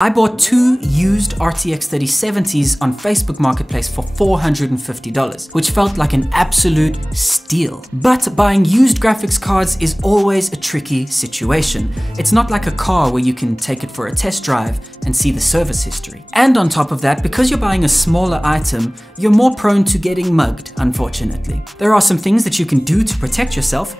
I bought two used RTX 3070s on Facebook Marketplace for $450, which felt like an absolute steal. But buying used graphics cards is always a tricky situation. It's not like a car where you can take it for a test drive and see the service history. And on top of that, because you're buying a smaller item, you're more prone to getting mugged, unfortunately. There are some things that you can do to protect yourself,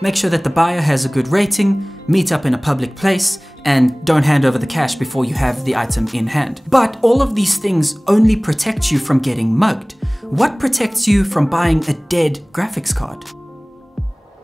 make sure that the buyer has a good rating, meet up in a public place, and don't hand over the cash before you have the item in hand. But all of these things only protect you from getting mugged. What protects you from buying a dead graphics card?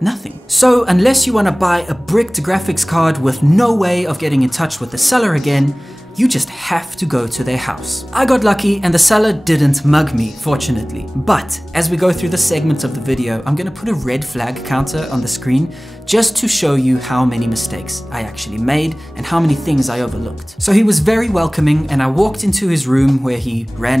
Nothing. So unless you want to buy a bricked graphics card with no way of getting in touch with the seller again, you just have to go to their house. I got lucky and the seller didn't mug me, fortunately. But as we go through the segments of the video, I'm gonna put a red flag counter on the screen just to show you how many mistakes I actually made and how many things I overlooked. So he was very welcoming and I walked into his room where he ran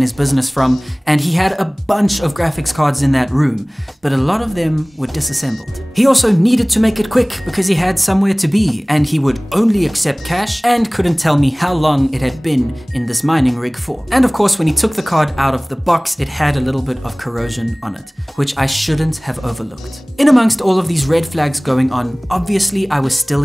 his business from and he had a bunch of graphics cards in that room, but a lot of them were disassembled. He also needed to make it quick because he had somewhere to be and he would only accept cash and couldn't tell me how long it had been in this mining rig for. And of course, when he took the card out of the box, it had a little bit of corrosion on it, which I shouldn't have overlooked. In amongst all of these red flags going on obviously I was still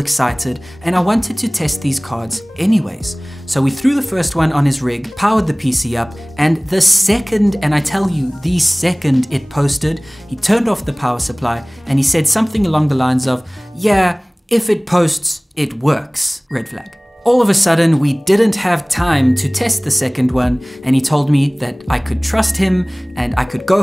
excited and I wanted to test these cards anyways. So we threw the first one on his rig, powered the PC up, and the second, and I tell you, the second it posted, he turned off the power supply and he said something along the lines of, yeah, if it posts, it works, red flag. All of a sudden, we didn't have time to test the second one, and he told me that I could trust him and I could go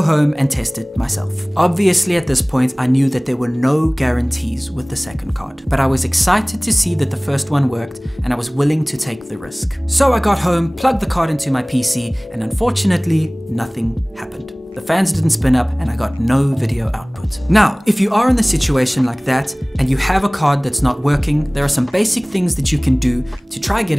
home and test it myself. Obviously, at this point, I knew that there were no guarantees with the second card, but I was excited to see that the first one worked and I was willing to take the risk. So I got home, plugged the card into my PC, and unfortunately, nothing happened. The fans didn't spin up and I got no video output. Now, if you are in a situation like that and you have a card that's not working, there are some basic things that you can do to try get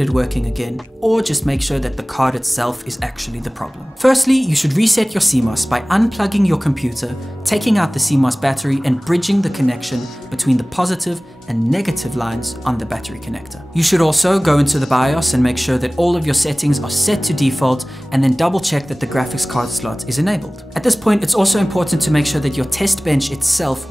it working again or just make sure that the card itself is actually the problem. Firstly, you should reset your CMOS by unplugging your computer, taking out the CMOS battery and bridging the connection between the positive and negative lines on the battery connector. You should also go into the BIOS and make sure that all of your settings are set to default and then double check that the graphics card slot is enabled. At this point, it's also important to make sure that your test bench itself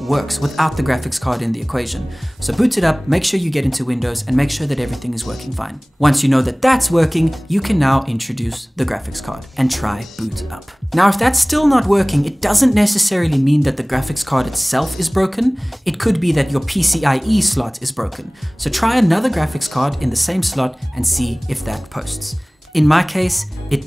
works without the graphics card in the equation. So boot it up, make sure you get into Windows and make sure that everything is working fine. Once you know that that's working, you can now introduce the graphics card and try boot up. Now, if that's still not working, it doesn't necessarily mean that the graphics card itself is broken. It could be that your PCIe slot is broken. So try another graphics card in the same slot and see if that posts. In my case, it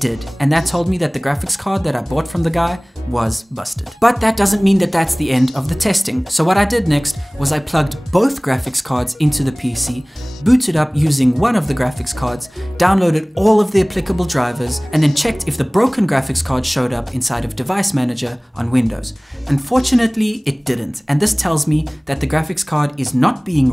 did, and that told me that the graphics card that I bought from the guy was busted. But that doesn't mean that that's the end of the testing. So what I did next was I plugged both graphics cards into the PC, booted up using one of the graphics cards, downloaded all of the applicable drivers, and then checked if the broken graphics card showed up inside of Device Manager on Windows. Unfortunately, it didn't, and this tells me that the graphics card is not being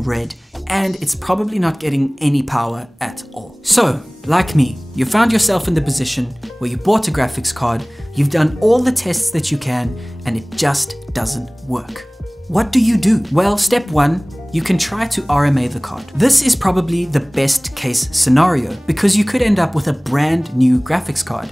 read and it's probably not getting any power at all. So, like me, you found yourself in the position where you bought a graphics card, you've done all the tests that you can, and it just doesn't work. What do you do? Well, step one, you can try to RMA the card. This is probably the best case scenario because you could end up with a brand new graphics card.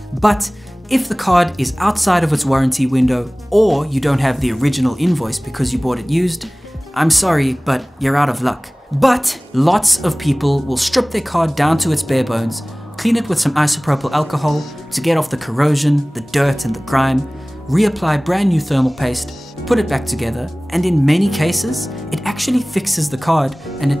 But if the card is outside of its warranty window or you don't have the original invoice because you bought it used, I'm sorry, but you're out of luck. But lots of people will strip their card down to its bare bones, clean it with some isopropyl alcohol to get off the corrosion, the dirt and the grime, reapply brand new thermal paste, put it back together, and in many cases, it actually fixes the card and it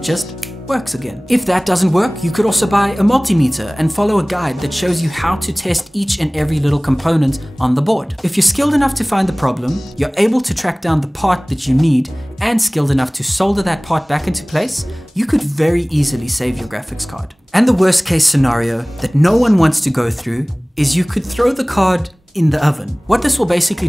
just works again. If that doesn't work, you could also buy a multimeter and follow a guide that shows you how to test each and every little component on the board. If you're skilled enough to find the problem, you're able to track down the part that you need and skilled enough to solder that part back into place, you could very easily save your graphics card. And the worst case scenario that no one wants to go through is you could throw the card in the oven. What this will basically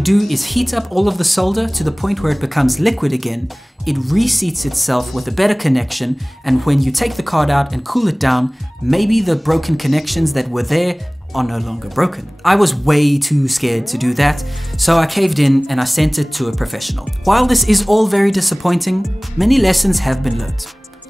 do is heat up all of the solder to the point where it becomes liquid again. It reseats itself with a better connection and when you take the card out and cool it down, maybe the broken connections that were there are no longer broken. I was way too scared to do that, so I caved in and I sent it to a professional. While this is all very disappointing, many lessons have been learned.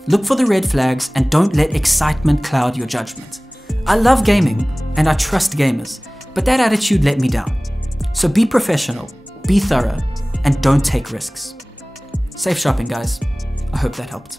Look for the red flags and don't let excitement cloud your judgment. I love gaming and I trust gamers, but that attitude let me down. So be professional, be thorough, and don't take risks. Safe shopping, guys. I hope that helped.